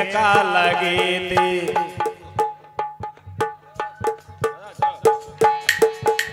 लगी थी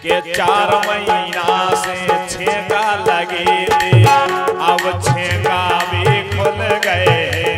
के चार महीना से छेका लगी थी अब छेका भी खुल गए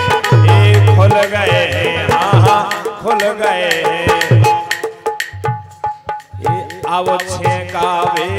ये खुल गए हैं। हाँ खुल गए अब छेका भी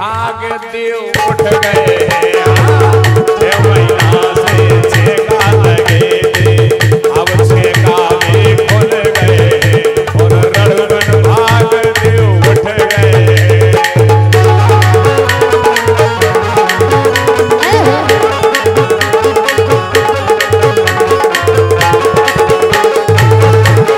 भाग दे उठ गए।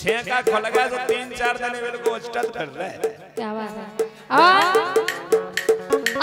छह का खुल गया तो तीन, चार जने मेरे को उचटत कर रहे हैं। क्या बात है। और?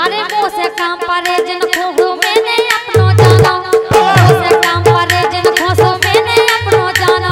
अरे वो से काम परे जिन खोहो मैंने अपनो जाना। मुँह से काम पर जिन खोसो मैंने अपनो जाना।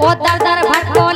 ओ दर दर भटको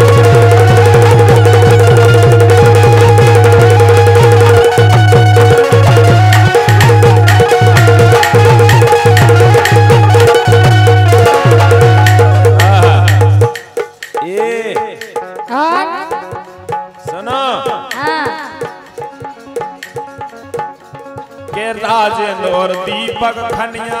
दीपक खनिया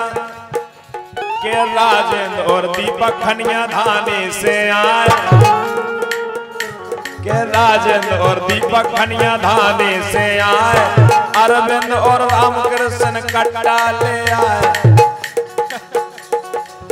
के राजेंद्र और दीपक खनिया धाने से आए। के राजेंद्र और दीपक खनिया धाने से आए। अरविंद और रामकृष्ण कट्टा ले आए।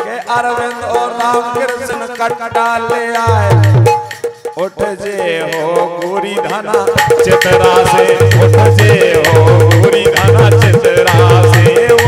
के अरविंद और रामकृष्ण कट्टा ले आए। उठ जे हो गोरी धना, चितरा से। उठ जे हो गोरी धना, चितरा से।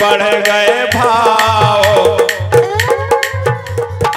बढ़ गए भाव।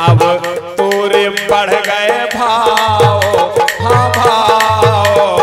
अब पूरे बढ़ गए भाव। हाँ भाव।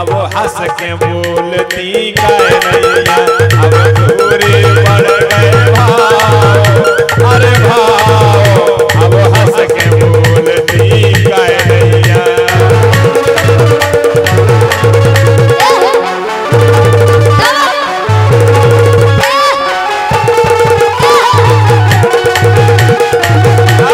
अब हंस के बोलती कैया अब पूरे बढ़ गए भाव। अरे भाव।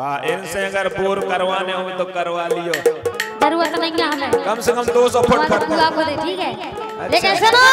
वाह इनसे अगर बोर करवाने हो तो करवा लियो। ज़रूरत नहीं है। हमें कम से कम 200 फुट फुट बुआ को दे ठीक है? लेकिन सुनो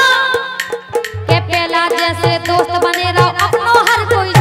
के पहला जैसे दोस्त बने रहो अपनो हर कोई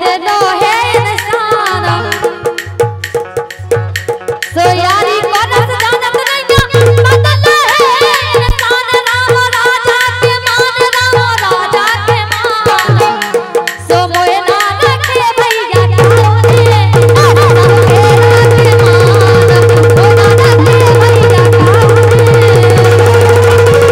ಆದರ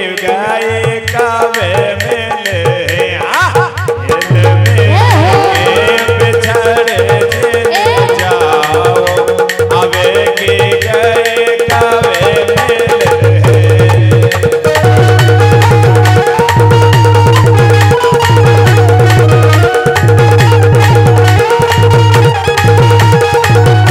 की गाय कावे मिले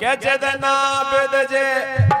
के जदना बिद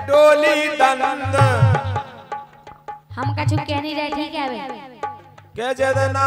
डोली तंद हम कछु कह नहीं रहे ठीक है बे के जदना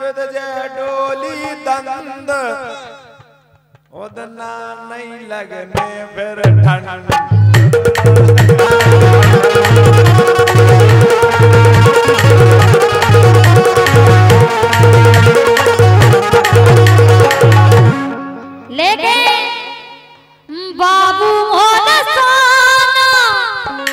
बिद जे डोली तंद ओदना नहीं लगने फिर ठंड।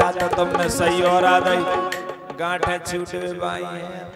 हाँ जा तो तुमने सही और आ गई गांठे छूट भाई है।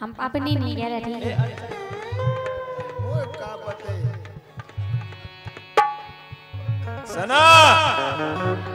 हम अपनी नहीं कह रहे है सना!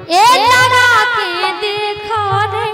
ए लगा के देखो रे।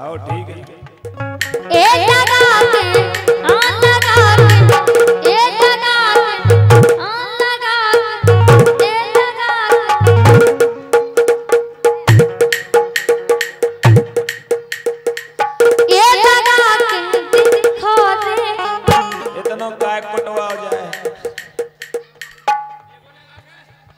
आओ ठीक है। ए लगा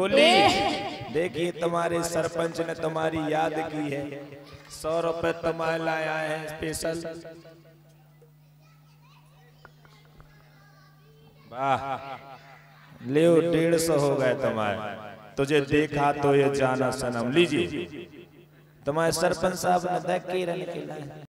डोली देखिए तुम्हारे सरपंच ने तुम्हारी याद की है। सौ रुपए तुम्हारे लाया है स्पेशल वाह। ले डेढ़ सौ हो गए तुम्हारे। तुझे देखा तो ये जाना सनम। लीजिए। तुम्हारे सरपंच साहब ने देख के